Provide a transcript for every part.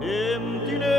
Emptiness.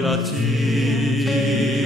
라티레니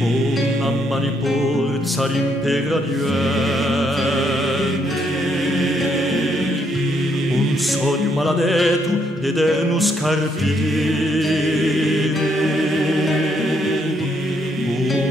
옴남만이 볼차림 베가리웨니 un sogno maledetto ed è uno scarpino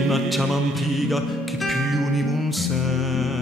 una ciamantiga che più di un senso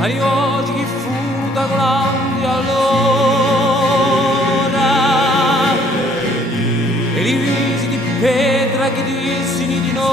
agli oggi che fu da grande allora. E li visi di pietra che dissini di noi.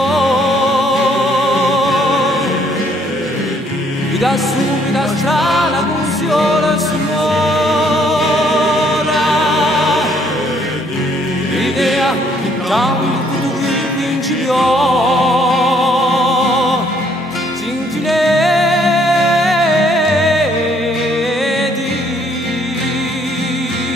E da subito strana consiglio suora l'idea che tanto tu qui principiò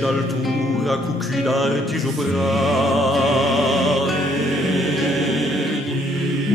d'altura cu cui d'arti giobrani.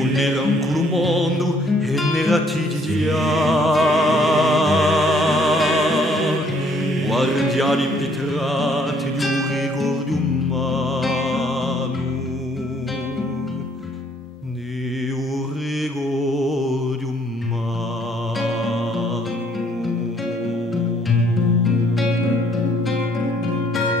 Un era un culo mondo e n'era tididiani. Guardiani pitrani.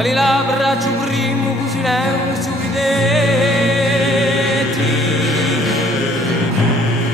dalle labbra ci oprimmo così lento sui denti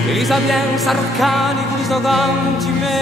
e li sapienza arcani con i soganti mesi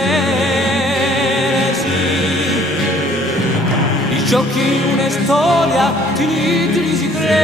i giochi una storia di tinitili segreti.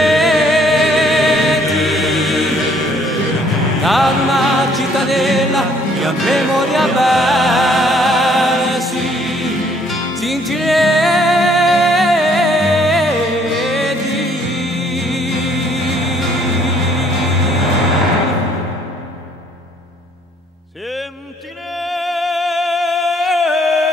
Da una cittadella che a memoria persi scintillare